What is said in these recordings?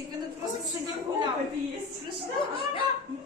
Стів, він просто сидів гуляв.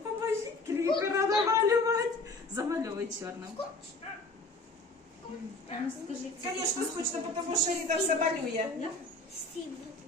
Поможіть кріпера намалювати. Замальовуй чорним. А ну скажи, Звісно, скучно, тому що Ріта все малює.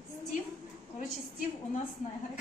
Стів? Коротше, Стів у нас негрик.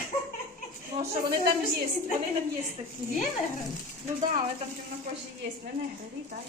Ну, що вони там є, вони там є такі. Є негрик? Ну да, вони там темнокожі є, не негри, Ріта.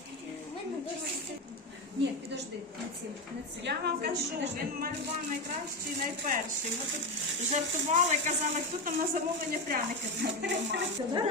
Ні, підожди, не ці, не ці. Я вам кажу, він малював найкращий, найперший. Ми тут жартували, казали, хто там на замовлення пряники тримає.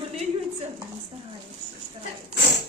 Малюються. Стараються, стараються.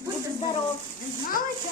Будьте здоров. Ви знали, що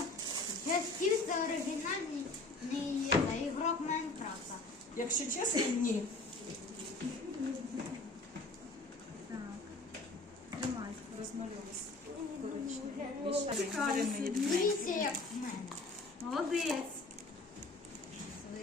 що Стів це оригінальний не, е, ігрок Майнкрафта? Якщо чесно, ні. Так. Тримай, розмальовуйся. Дивіться, як в мене. Молодець.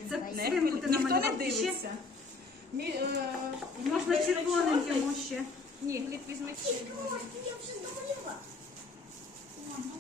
Це свинку ніхто ти не намалював. Ще? дивиться. Мі, е, Можна червоним йому ще. Ні, Гліб візьми ще. Я вже домалював. Йому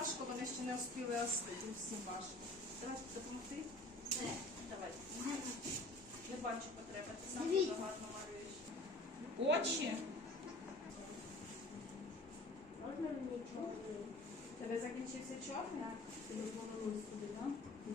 важко, вони ще не встигли остити. Всім важко. Давайте допомогти. Давай. Не бачу потреби. Ти сам дуже гарно малюєш. Очі. Тебе закінчився чорний?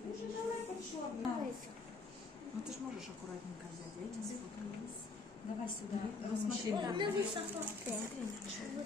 Дуже далеко чорний. Ну ты ж можешь аккуратненько взять, я тебе. Давай сюди. Розмалюй.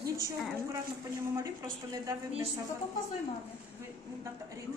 Нічого, акуратно по ньому малюй, просто не дави вниз. Мішенька, показуй мамі. Ви- Ната- Рід,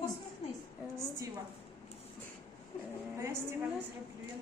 Посміхнись. Стіва. А я Стіва не зроблю. Я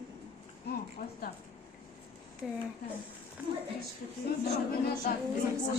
О, ось так. Щоб не так.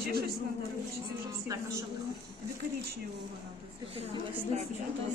Ще щось треба робити? Так, а що ти хочеш? Тобі коричневого треба. Ти хотіла так, да?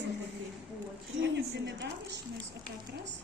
Женя, ти не давиш низ отак раз?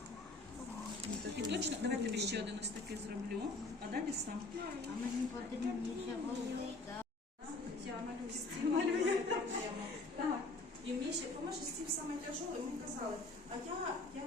І точно, давай тобі ще один ось такий зроблю, а далі сам. А мені потрібно ще волосся. Я малюю стів, малюю. Так. І мені ще, тому що стів саме тяжелий, ми казали, а я, я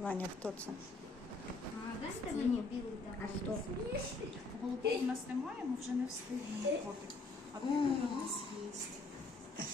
Ваня, хто це? Дайте мені білий А що? У нас немає, ми вже не встигнемо котик. А тут у нас є.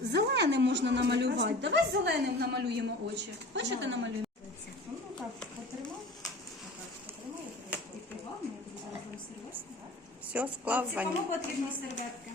Зеленим можна намалювати. Давай зеленим намалюємо очі. Хочете намалюємо? Ну так, потримай. Отак, потримай, і ти головне, я зараз сервесно, так? Все, склав Ваня. кому потрібні серветки?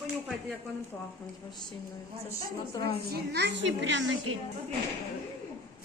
Понюхайте, як вони пахнуть вощиною. Це ж натурально. Наші пряники.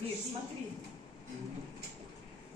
Міш, смотри.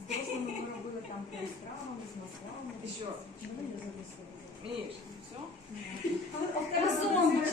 Взрослими ми робили там прям з травами, з маслами. Що? Міш, все? Разом.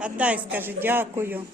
Отдай, скажи, дякую.